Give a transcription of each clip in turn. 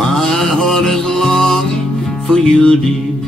My heart is longing for you, dear.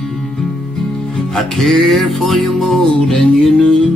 I care for you more than you knew.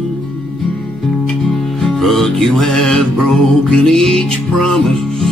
But you have broken each promise,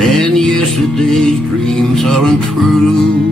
and yesterday's dreams are untrue.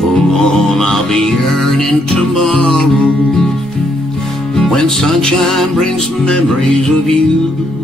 Hold on, I'll be yearning tomorrow when sunshine brings memories of you.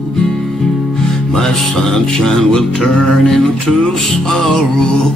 My sunshine will turn into sorrow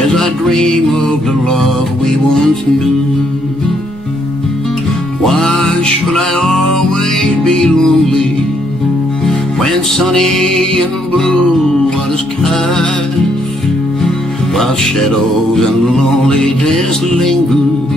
as I dream of the love we once knew. Why should I always be lonely when sunny and blue are the skies, while shadows and loneliness linger?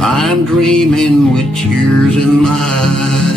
I'm dreaming with tears in my eyes.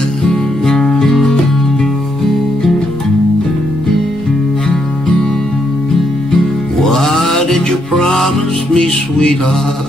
Did you promise me, sweetheart,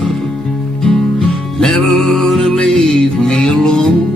never to leave me alone?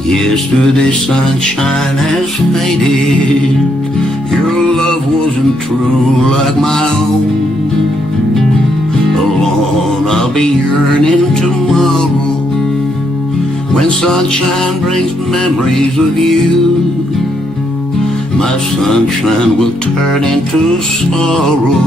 Yesterday's sunshine has faded. Your love wasn't true like my own. Alone, I'll be yearning tomorrow when sunshine brings memories of you. My sunshine will turn into sorrow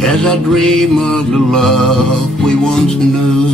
as I dream of the love we once knew.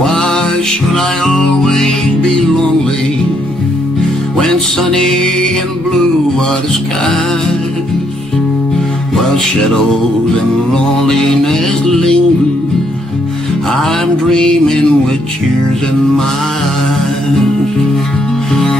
Why should I always be lonely when sunny and blue are the skies, while shadows and loneliness linger? I'm dreaming with tears in my eyes.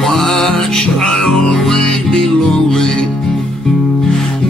Watch, I always be lonely.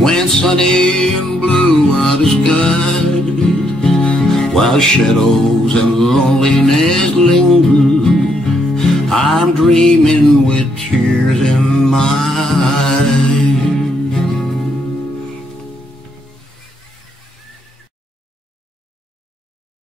When sunny and blue are the skies While shadows and loneliness linger I'm dreaming with tears in my